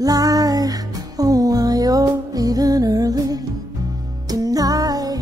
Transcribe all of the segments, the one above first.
Lie, oh, why you're leaving early. Deny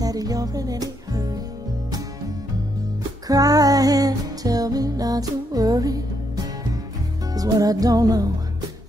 that you're in any hurry. Cry and tell me not to worry. Cause what I don't know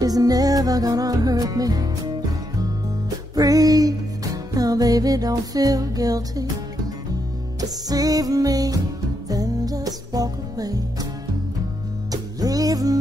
is never gonna hurt me. Breathe, now baby, don't feel guilty. Deceive me, then just walk away. Leave me,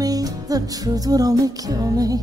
the truth would only kill me.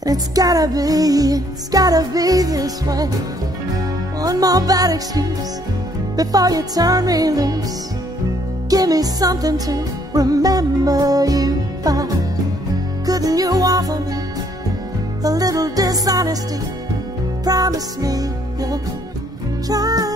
And it's gotta be, it's gotta be this way. One more bad excuse before you turn me loose. Give me something to remember you by. Couldn't you offer me a little dishonesty? Promise me you'll try.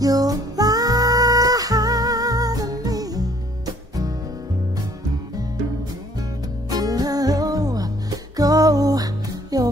You'll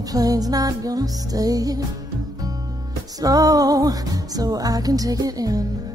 plane's not gonna stay. Slow, so I can take it in.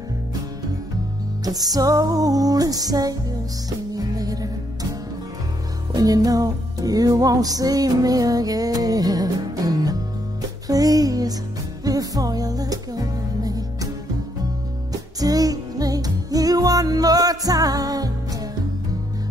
And say you'll see me later. When you know you won't see me again. And please, before you let go of me, tease me you one more time.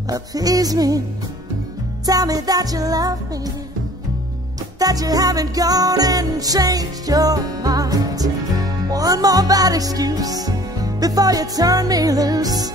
Appease me, tell me that you love me, that you haven't gone and changed your mind. One more bad excuse before you turn me loose.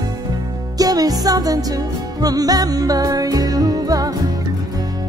Give me something to remember you by.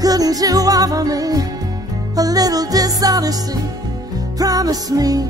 Couldn't you offer me a little dishonesty? Promise me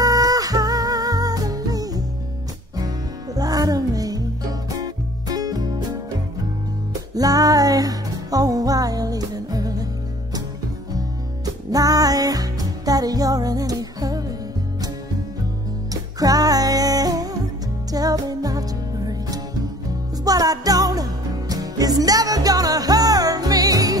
is never gonna hurt me.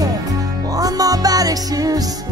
One more bad excuse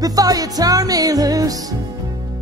before you turn me loose.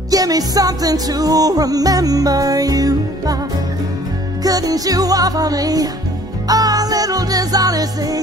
Give me something to remember you by. Couldn't you offer me a little dishonesty?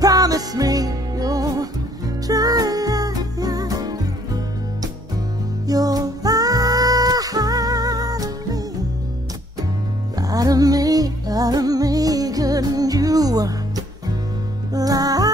Promise me you'll try. You'll lie to me, lie to me, lie to me. Couldn't you? la